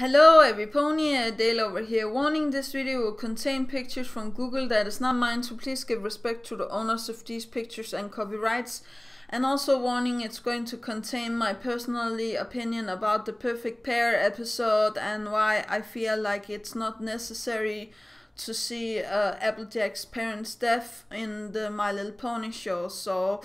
Hello everypony, Daylover here. Warning this video will contain pictures from Google that is not mine, so please give respect to the owners of these pictures and copyrights. And also warning it's going to contain my personally opinion about the Perfect Pear episode and why I feel like it's not necessary to see uh, Applejack's parents' death in the My Little Pony show. So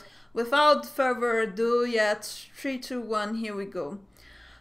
without further ado, yet 3, 2, 1, here we go.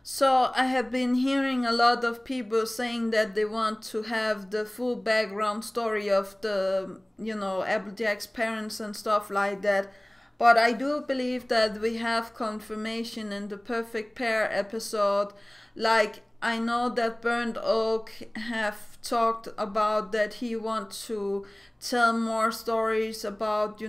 So I have been hearing a lot of people saying that they want to have the full background story of the, you know, Applejack's parents and stuff like that. But I do believe that we have confirmation in the Perfect Pear episode. Like I know that Burnt Oak have talked about that he wants to tell more stories about, you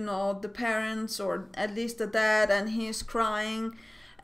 know, the parents or at least the dad and he's crying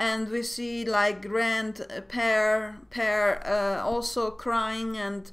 and we see like Grand Pear pair uh, also crying and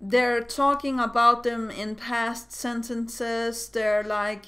they're talking about them in past sentences. They're like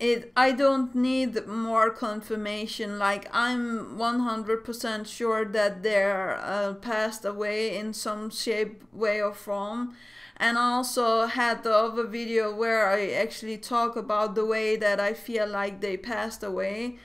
it i don't need more confirmation. Like i'm 100% sure that they're uh, passed away in some shape way or form. And I also had the other video where I actually talk about the way that I feel like they passed away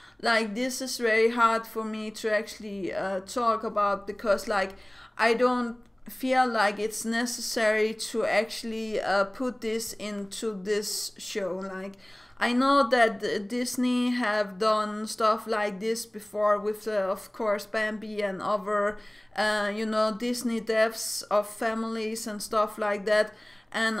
like this is very hard for me to actually uh, talk about because like I don't feel like it's necessary to actually uh, put this into this show. Like I know that Disney have done stuff like this before with, uh, of course, Bambi and other, uh, you know, Disney deaths of families and stuff like that and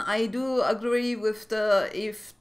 I do agree with the if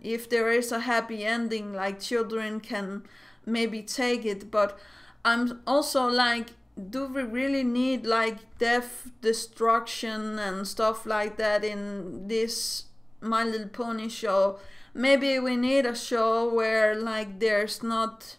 if there is a happy ending like children can maybe take it but I'm also like do we really need like death destruction and stuff like that in this My Little Pony show? Maybe we need a show where like there's not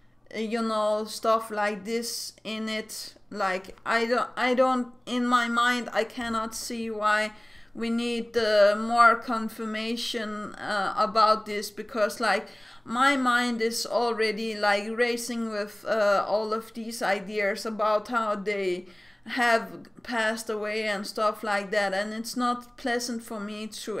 you know stuff like this in it. Like I don't I don't in my mind I cannot see why we need uh, more confirmation uh, about this because like my mind is already like racing with uh, all of these ideas about how they have passed away and stuff like that. And it's not pleasant for me to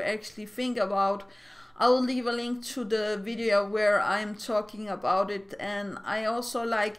actually think about. I'll leave a link to the video where I'm talking about it. And I also like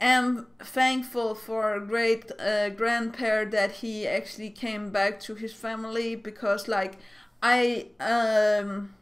am thankful for a great uh, grandpa that he actually came back to his family because like I um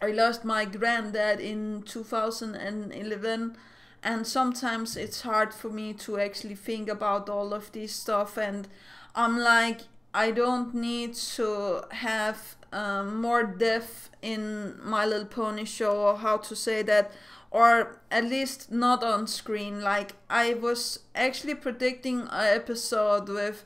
I lost my granddad in 2011 and sometimes it's hard for me to actually think about all of this stuff and I'm like I don't need to have um, more depth in My Little Pony show or how to say that or at least not on screen. Like I was actually predicting an episode with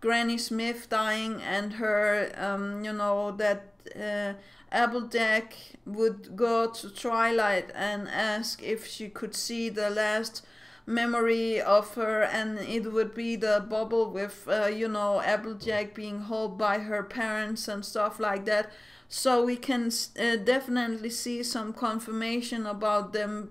Granny Smith dying and her, um, you know, that uh, Applejack would go to Twilight and ask if she could see the last memory of her and it would be the bubble with uh, you know Applejack being held by her parents and stuff like that. So we can uh, definitely see some confirmation about them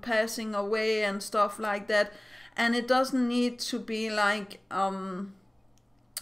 passing away and stuff like that. And it doesn't need to be like um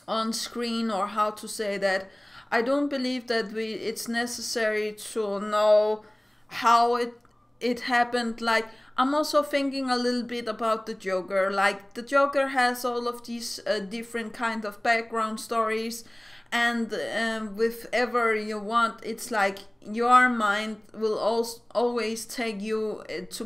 on screen or how to say that. I don't believe that we it's necessary to know how it it happened. Like i'm also thinking a little bit about the joker. Like the joker has all of these uh, different kind of background stories and um, with ever you want it's like your mind will also always take you uh, to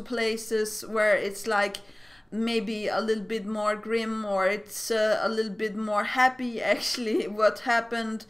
places where it's like maybe a little bit more grim or it's uh, a little bit more happy actually what happened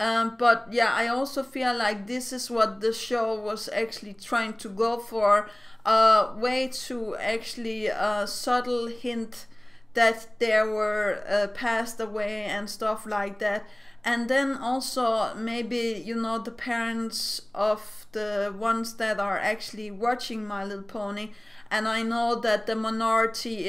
um, but yeah i also feel like this is what the show was actually trying to go for a way to actually a uh, subtle hint that there were uh, passed away and stuff like that. And then also maybe you know the parents of the ones that are actually watching my little pony. And i know that the minority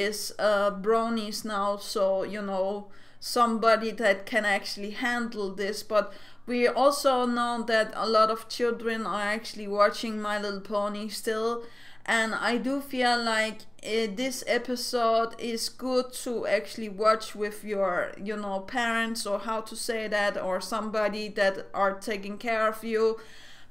is uh, bronies now so you know somebody that can actually handle this but we also know that a lot of children are actually watching my little pony still and I do feel like uh, this episode is good to actually watch with your you know parents or how to say that or somebody that are taking care of you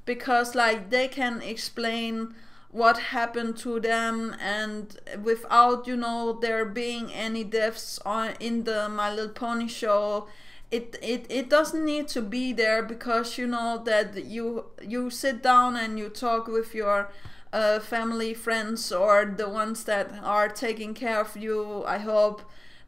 because like they can explain what happened to them and without you know there being any deaths on in the my little pony show it, it it doesn't need to be there because you know that you you sit down and you talk with your uh, family friends or the ones that are taking care of you. I hope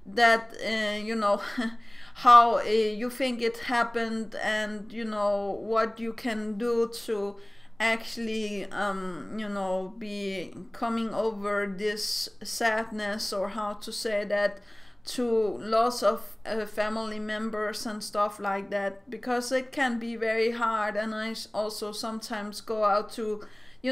that uh, you know how uh, you think it happened and you know what you can do to actually um, you know be coming over this sadness or how to say that to loss of uh, family members and stuff like that because it can be very hard. And i also sometimes go out to you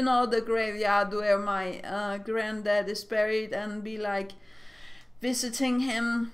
know the graveyard where my uh, granddad is buried and be like visiting him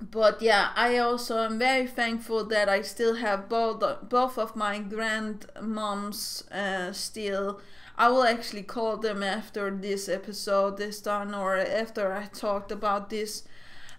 but yeah i also am very thankful that i still have both both of my grandmoms uh, still i will actually call them after this episode is done or after i talked about this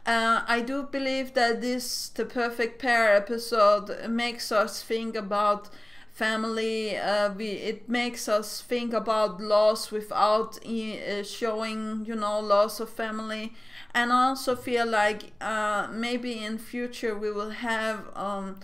uh, I do believe that this The Perfect Pear episode makes us think about family. Uh, we, it makes us think about loss without uh, showing, you know, loss of family. And I also feel like uh, maybe in future we will have um,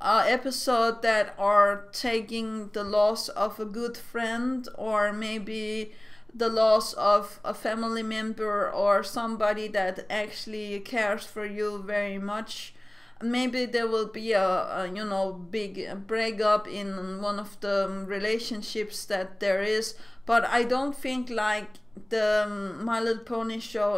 an episode that are taking the loss of a good friend or maybe the loss of a family member or somebody that actually cares for you very much maybe there will be a, a, you know big breakup in one of the relationships that there is. But i don't think like the um, my little pony show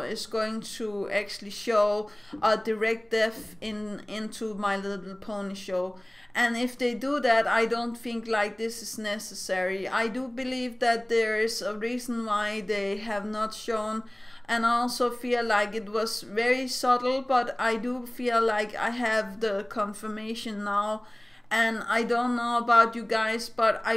is going to actually show a direct death in into my little pony show. And if they do that i don't think like this is necessary. I do believe that there is a reason why they have not shown and I also feel like it was very subtle but I do feel like I have the confirmation now. And I don't know about you guys but I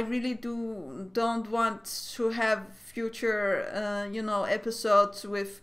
really do don't want to have future uh, you know episodes with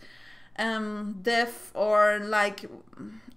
um, death or like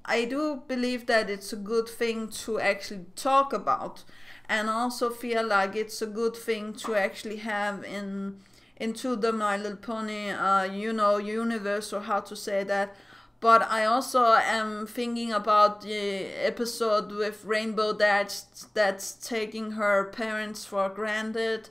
I do believe that it's a good thing to actually talk about. And also feel like it's a good thing to actually have in into the My Little Pony uh, you know universe or how to say that but I also am thinking about the episode with Rainbow that's that's taking her parents for granted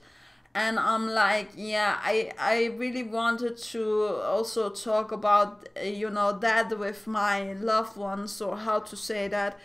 and I'm like, yeah, I I really wanted to also talk about you know that with my loved ones or how to say that.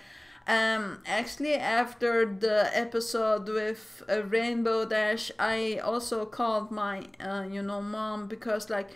Um, actually, after the episode with uh, Rainbow Dash, I also called my uh, you know mom because like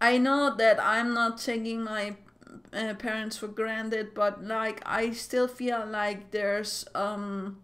I know that I'm not taking my uh, parents for granted, but like I still feel like there's um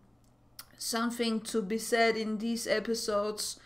something to be said in these episodes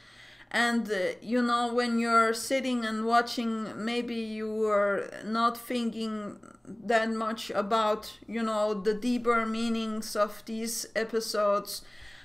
and uh, you know when you're sitting and watching maybe you are not thinking that much about you know the deeper meanings of these episodes.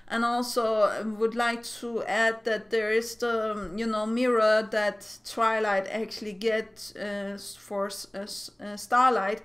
And also would like to add that there is the you know mirror that twilight actually gets uh, for uh, uh, starlight.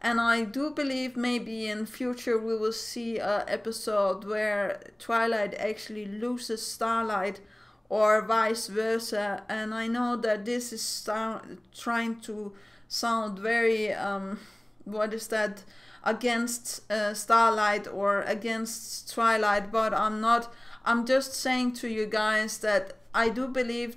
And i do believe maybe in future we will see a episode where twilight actually loses starlight or vice versa. And I know that this is sound, trying to sound very, um, what is that, against uh, Starlight or against Twilight, but I'm not. I'm just saying to you guys that I do believe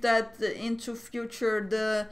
that into future the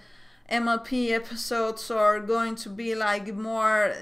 MLP episodes are going to be like more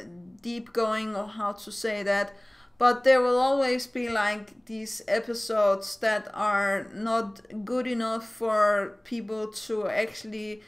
deep going or how to say that but there will always be like these episodes that are not good enough for people to actually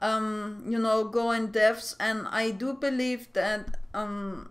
um, you know go in depth and i do believe that um,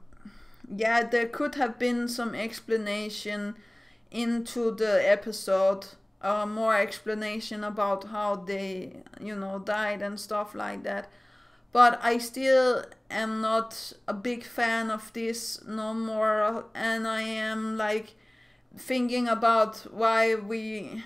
yeah there could have been some explanation into the episode uh, more explanation about how they you know died and stuff like that but I still am not a big fan of this no more and I am like thinking about why we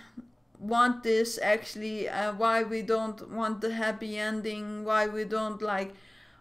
want this actually uh, why we don't want the happy ending why we don't like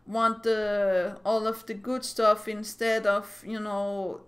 want the all of the good stuff instead of you know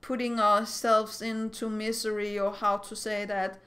putting ourselves into misery or how to say that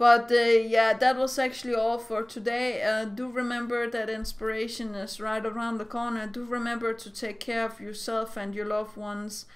but uh, yeah that was actually all for today uh, do remember that inspiration is right around the corner do remember to take care of yourself and your loved ones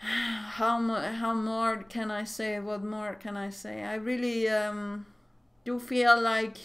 how mo- how more can I say? What more can I say? I really um, do feel like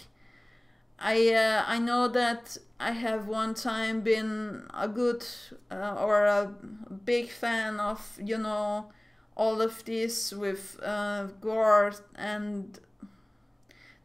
I uh, I know that I have one time been a good uh, or a big fan of you know all of this with uh, gore and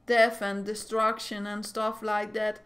death and destruction and stuff like that.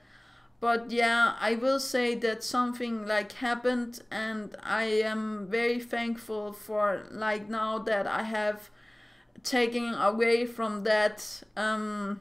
But yeah i will say that something like happened and i am very thankful for like now that i have taken away from that um,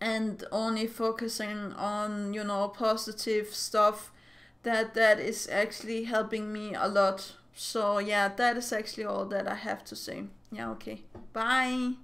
and only focusing on you know positive stuff that that is actually helping me a lot so yeah that is actually all that i have to say. Yeah okay. Bye